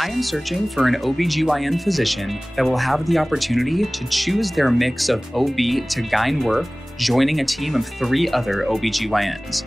I am searching for an OBGYN physician that will have the opportunity to choose their mix of OB to GYN work, joining a team of three other OBGYNs.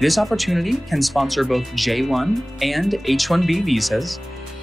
This opportunity can sponsor both J1 and H1B visas.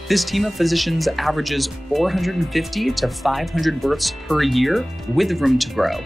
This team of physicians averages 450 to 500 births per year with room to grow.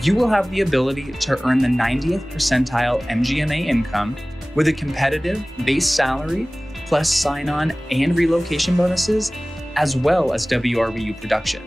You will have the ability to earn the 90th percentile MGMA income with a competitive base salary plus sign on and relocation bonuses, as well as WRVU production.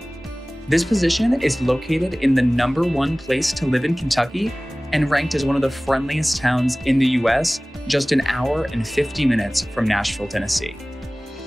This position is located in the number one place to live in Kentucky and ranked as one of the friendliest towns in the US, just an hour and 50 minutes from Nashville, Tennessee.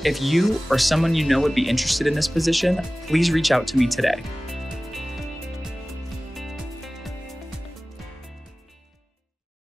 If you or someone you know would be interested in this position, please reach out to me today.